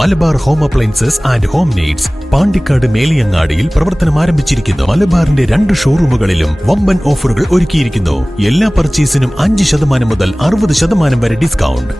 Malabar home appliances and home needs Pandikkad മേലിയങ്ങാടിയിൽ പ്രവർത്തനം ആരംഭിച്ചിരിക്കുന്നു. മലബാറിന്റെ രണ്ട് ഷോറൂമുകളിലും വമ്പൻ ഓഫറുകൾ ഒരുക്കിയിരിക്കുന്നു. എല്ലാ പർച്ചേസിനും അഞ്ച് ശതമാനം മുതൽ അറുപത് ശതമാനം വരെ discount.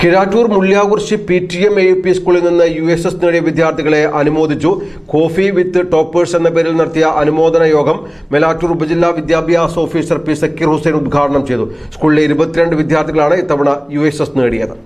Kirattur Mullakurussi P T M A U P സ്കൂളിൽ നിന്ന് യു എസ് എസ് നേടിയ വിദ്യാർത്ഥികളെ അനുമോദിച്ചു. കോഫി വിത്ത് ടോപ്പേഴ്സ് എന്ന പേരിൽ നടത്തിയ അനുമോദന യോഗം മെലാറ്റൂർ ഉപജില്ലാ വിദ്യാഭ്യാസ ഓഫീസർ പി സക്കീർ ഹുസൈൻ ഉദ്ഘാടനം ചെയ്തു. സ്കൂളിലെ ഇരുപത്തിരണ്ട് വിദ്യാർത്ഥികളാണ് ഇത്തവണ യു എസ് എസ് നേടിയത്.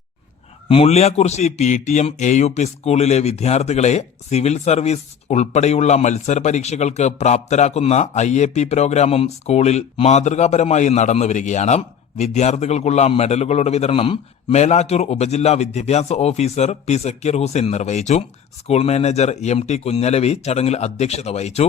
Mulliyakurissi P T M A U P സ്കൂളിലെ വിദ്യാർത്ഥികളെ സിവിൽ സർവീസ് ഉൾപ്പെടെയുള്ള മത്സര പരീക്ഷകൾക്ക് പ്രാപ്തരാക്കുന്ന ഐ എ പി പ്രോഗ്രാമും സ്കൂളിൽ മാതൃകാപരമായി നടന്നുവരികയാണ് വിദ്യാർത്ഥികൾക്കുള്ള മെഡലുകളുടെ വിതരണം മേലാറ്റൂർ ഉപജില്ലാ വിദ്യാഭ്യാസ ഓഫീസർ പി സക്കീർ ഹുസൈൻ നിർവഹിച്ചു. School manager M T Kunjalavi ചടങ്ങിൽ അധ്യക്ഷത വഹിച്ചു.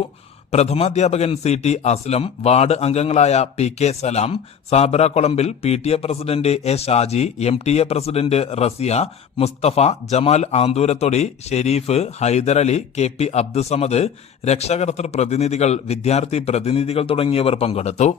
പ്രഥമാധ്യാപകൻ സി ടി അസ്ലം വാർഡ് അംഗങ്ങളായ P K Salam Sabara Kolambil P T A president A Shaji M T A president Rasiya Mustafa Jamal Anthurathodi Sherif Haidarali K P Abdussamad രക്ഷാകർത്തൃ പ്രതിനിധികൾ വിദ്യാർത്ഥി പ്രതിനിധികൾ തുടങ്ങിയവർ പങ്കെടുത്തു.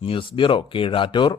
News bureau Keezhattur.